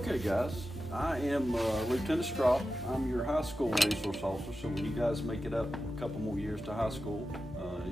Okay, guys, I am uh, Lieutenant Strop. I'm your high school resource officer. So when you guys make it up a couple more years to high school, uh,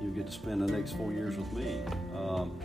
you'll get to spend the next four years with me. Um,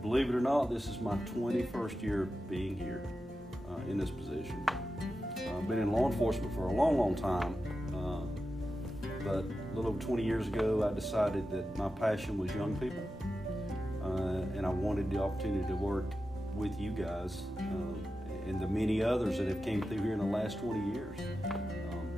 believe it or not, this is my 21st year being here uh, in this position. I've been in law enforcement for a long, long time, uh, but a little over 20 years ago, I decided that my passion was young people, uh, and I wanted the opportunity to work with you guys um, and the many others that have came through here in the last 20 years. Um,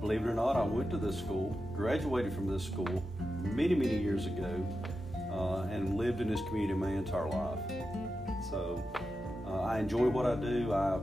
believe it or not, I went to this school, graduated from this school many, many years ago, uh, and lived in this community my entire life. So uh, I enjoy what I do. I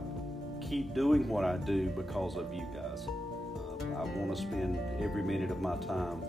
keep doing what I do because of you guys. Uh, I want to spend every minute of my time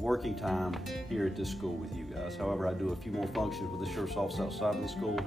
working time here at this school with you guys. However, I do a few more functions with the sheriff's office outside of the school,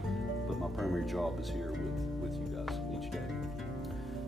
but my primary job is here with, with you guys each day.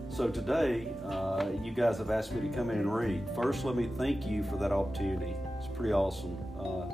So today, uh, you guys have asked me to come in and read. First, let me thank you for that opportunity. It's pretty awesome. Uh,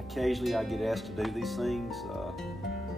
occasionally, I get asked to do these things. Uh,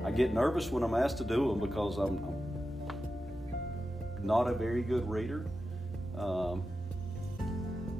I get nervous when I'm asked to do them because I'm, I'm not a very good reader. Um,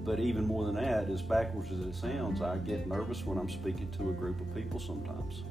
but even more than that, as backwards as it sounds, I get nervous when I'm speaking to a group of people sometimes.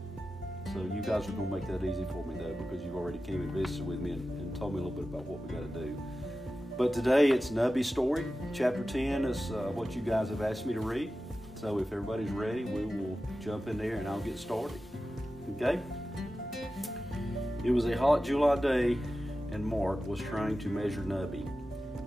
So you guys are going to make that easy for me though, because you've already came and visited with me and, and told me a little bit about what we got to do. But today it's Nubby's story. Chapter 10 is uh, what you guys have asked me to read. So if everybody's ready, we will jump in there and I'll get started. Okay? It was a hot July day, and Mark was trying to measure Nubby.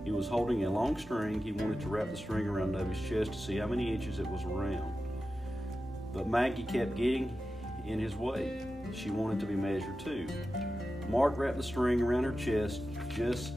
He was holding a long string. He wanted to wrap the string around Nubby's chest to see how many inches it was around. But Maggie kept getting in his way. She wanted to be measured too. Mark wrapped the string around her chest just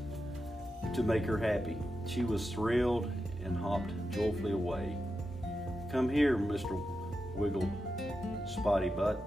to make her happy. She was thrilled and hopped joyfully away. Come here, Mr. Wiggle Spotty Butt.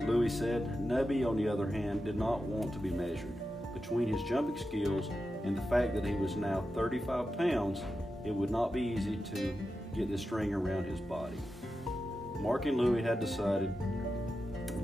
Louis said. Nubby, on the other hand, did not want to be measured. Between his jumping skills and the fact that he was now 35 pounds, it would not be easy to get the string around his body. Mark and Louie had decided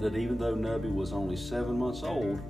that even though Nubby was only seven months old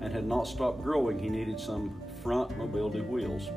and had not stopped growing, he needed some front mobility wheels.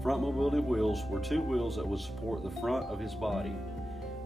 Front mobility wheels were two wheels that would support the front of his body.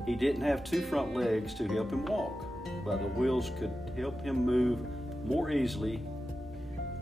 He didn't have two front legs to help him walk, but the wheels could help him move more easily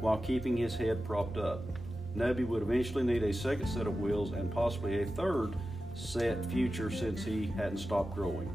while keeping his head propped up. Nubby would eventually need a second set of wheels and possibly a third set future since he hadn't stopped growing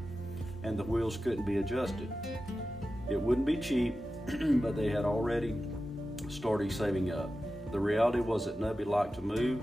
and the wheels couldn't be adjusted. It wouldn't be cheap, but they had already started saving up. The reality was that Nubby liked to move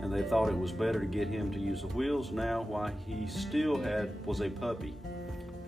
and they thought it was better to get him to use the wheels now while he still had was a puppy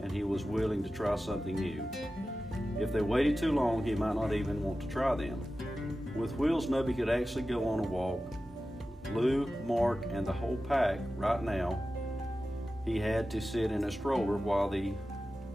and he was willing to try something new. If they waited too long, he might not even want to try them. With wheels, Nubby could actually go on a walk. Lou, Mark, and the whole pack right now, he had to sit in a stroller while the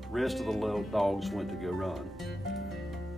rest of the little dogs went to go run.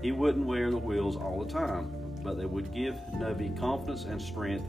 He wouldn't wear the wheels all the time, but they would give Nubby confidence and strength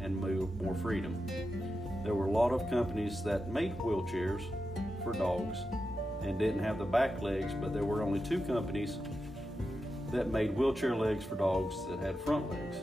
and more freedom. There were a lot of companies that made wheelchairs for dogs and didn't have the back legs, but there were only two companies that made wheelchair legs for dogs that had front legs.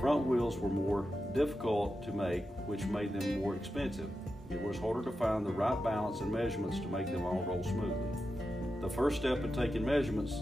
Front wheels were more difficult to make, which made them more expensive. It was harder to find the right balance and measurements to make them all roll smoothly. The first step in taking measurements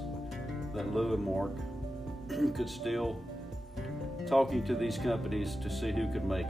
that Lou and Mark could still talking to these companies to see who could make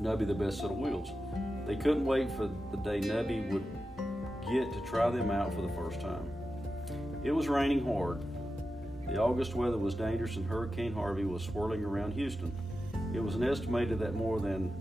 Nubby the best set of wheels. They couldn't wait for the day Nubby would get to try them out for the first time. It was raining hard, the August weather was dangerous and Hurricane Harvey was swirling around Houston. It was estimated that more than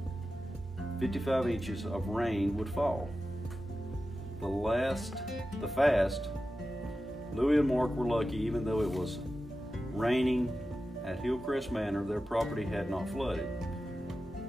55 inches of rain would fall. The last, the fast, Louis and Mark were lucky even though it was raining at Hillcrest Manor, their property had not flooded.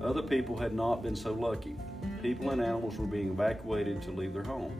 Other people had not been so lucky. People and animals were being evacuated to leave their home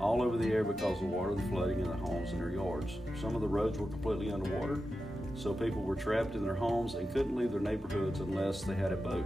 all over the area because of the water, the flooding in their homes and their yards. Some of the roads were completely underwater, so people were trapped in their homes and couldn't leave their neighborhoods unless they had a boat.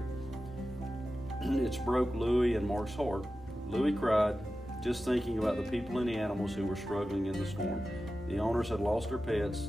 it's broke Louis and Mark's heart. Louis cried, just thinking about the people and the animals who were struggling in the storm. The owners had lost their pets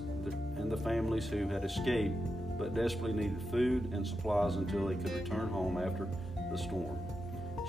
and the families who had escaped but desperately needed food and supplies until they could return home after the storm.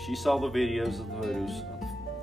She saw the videos of the photos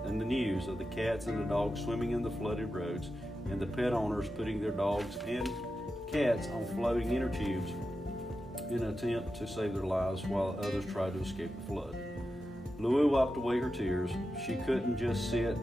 and the news of the cats and the dogs swimming in the flooded roads and the pet owners putting their dogs and cats on floating inner tubes in an attempt to save their lives while others tried to escape the flood. Louie wiped away her tears. She couldn't just sit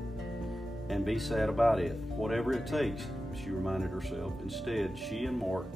and be sad about it. Whatever it takes, she reminded herself. Instead, she and Mark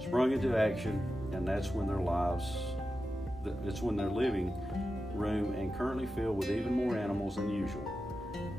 sprung into action, and that's when their lives, that's when their living room and currently filled with even more animals than usual.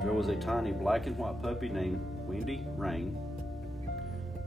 There was a tiny black and white puppy named Wendy Rain,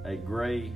a gray,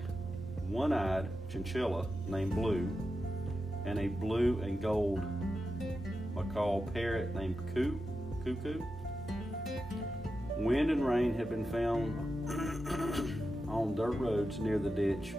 one eyed chinchilla named Blue, and a blue and gold macaw parrot named Coo, Cuckoo. Wind and rain had been found on dirt roads near the ditch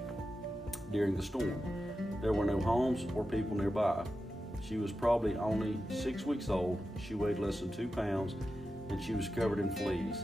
during the storm. There were no homes or people nearby. She was probably only six weeks old. She weighed less than two pounds and she was covered in fleas.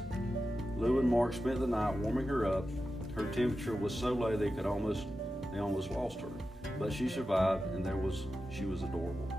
Lou and Mark spent the night warming her up. Her temperature was so low they could almost they almost lost her. But she survived and there was she was adorable.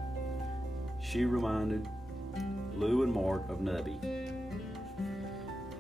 She reminded Lou and Mark of Nubby.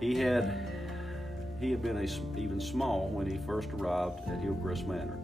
He had he had been a, even small when he first arrived at Hillcrest Manor.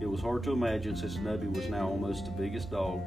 It was hard to imagine since Nubby was now almost the biggest dog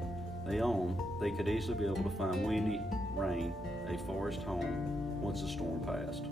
they owned, they could easily be able to find Windy Rain a forest home once the storm passed.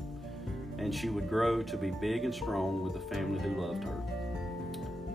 And she would grow to be big and strong with a family who loved her.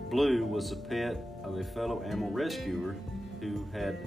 Blue was the pet of a fellow animal rescuer who had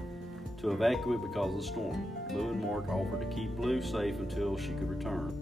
to evacuate because of the storm. Lou and Mark offered to keep Blue safe until she could return.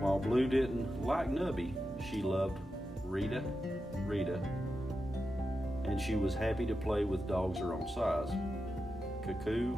While Blue didn't like Nubby, she loved Rita, Rita, and she was happy to play with dogs her own size. Cuckoo,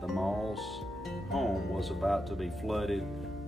the Mall's home was about to be flooded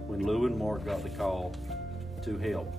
when Lou and Mark got the call to help.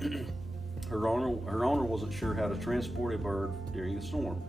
her, owner, her owner wasn't sure how to transport a bird during the storm.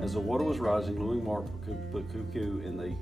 As the water was rising, Lou and Mark put Cuckoo in the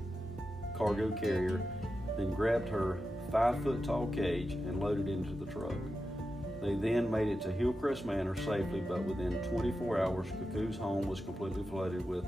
cargo carrier, then grabbed her five foot tall cage and loaded it into the truck. They then made it to Hillcrest Manor safely, but within 24 hours, Cuckoo's home was completely flooded with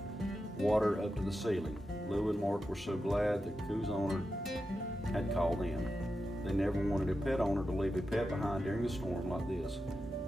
water up to the ceiling. Lou and Mark were so glad that Cuckoo's owner had called in. They never wanted a pet owner to leave a pet behind during a storm like this.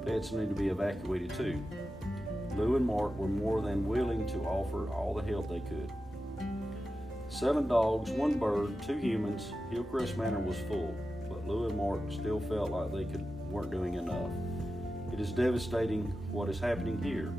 Pets need to be evacuated too. Lou and Mark were more than willing to offer all the help they could. Seven dogs, one bird, two humans, Hillcrest Manor was full, but Lou and Mark still felt like they could, weren't doing enough. It is devastating what is happening here.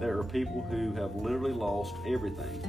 There are people who have literally lost everything.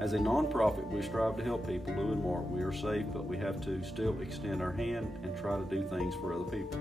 As a nonprofit, we strive to help people. Lou and Mark, we are safe, but we have to still extend our hand and try to do things for other people.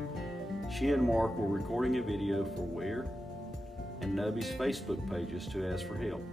She and Mark were recording a video for Where and Nubby's Facebook pages to ask for help.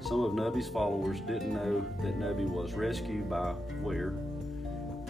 Some of Nubby's followers didn't know that Nubby was rescued by Where,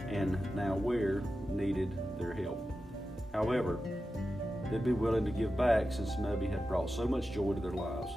and now Where needed their help. However, they'd be willing to give back since Nubby had brought so much joy to their lives.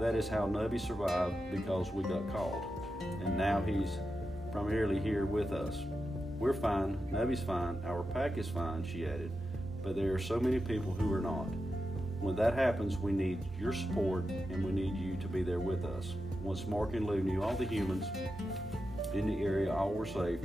That is how Nubby survived because we got called, and now he's primarily here with us. We're fine, Nubby's fine, our pack is fine, she added, but there are so many people who are not. When that happens, we need your support and we need you to be there with us. Once Mark and Lou knew all the humans in the area all were safe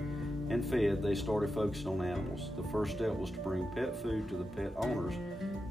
and fed, they started focusing on animals. The first step was to bring pet food to the pet owners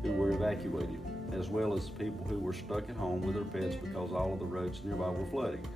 who were evacuated, as well as people who were stuck at home with their pets because all of the roads nearby were flooding.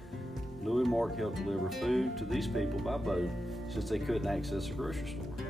Lou and Mark helped deliver food to these people by boat since they couldn't access a grocery store.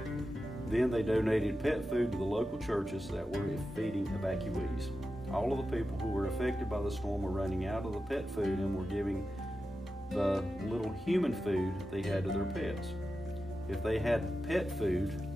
Then they donated pet food to the local churches that were feeding evacuees. All of the people who were affected by the storm were running out of the pet food and were giving the little human food they had to their pets. If they had pet food,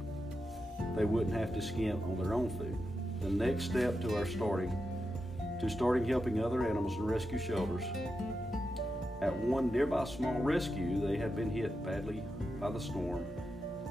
they wouldn't have to skimp on their own food. The next step to our starting to starting helping other animals in rescue shelters. At one nearby small rescue, they had been hit badly by the storm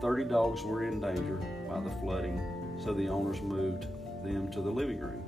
30 dogs were in danger by the flooding, so the owners moved them to the living room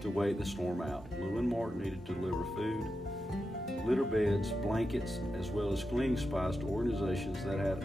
to wait the storm out. Lou and Mark needed to deliver food. litter beds, blankets, as well as cleaning supplies to organizations that had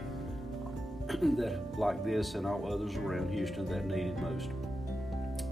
that like this and all others around Houston that needed most.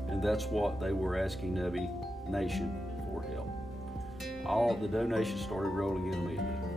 And that's what they were asking Nubby Nation for help. All the donations started rolling in immediately.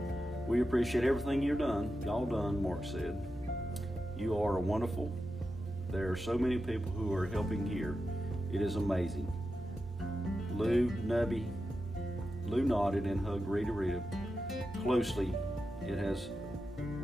We appreciate everything you've done, y'all done, Mark said. You are wonderful. There are so many people who are helping here. It is amazing. Lou Nubby, Lou nodded and hugged Rita Rita closely. It has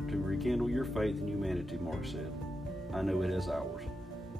to rekindle your faith in humanity, Mark said. I know it has ours.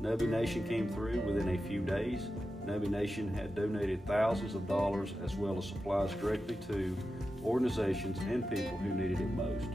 Nubby Nation came through within a few days. Nubby Nation had donated thousands of dollars as well as supplies directly to organizations and people who needed it most.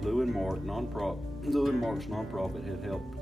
Lou and Mark nonprofit, Lou and Mark's nonprofit had helped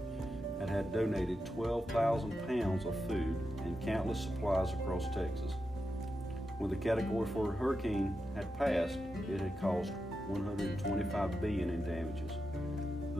and had donated 12,000 pounds of food and countless supplies across Texas. When the category four a hurricane had passed, it had caused 125 billion in damages.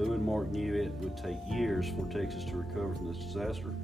Lou and Mark knew it would take years for Texas to recover from this disaster,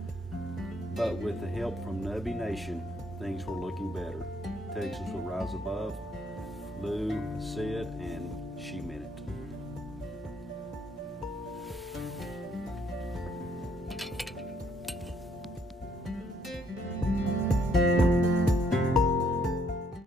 but with the help from Nubby Nation, things were looking better. Texas will rise above, Lou said, and she meant it.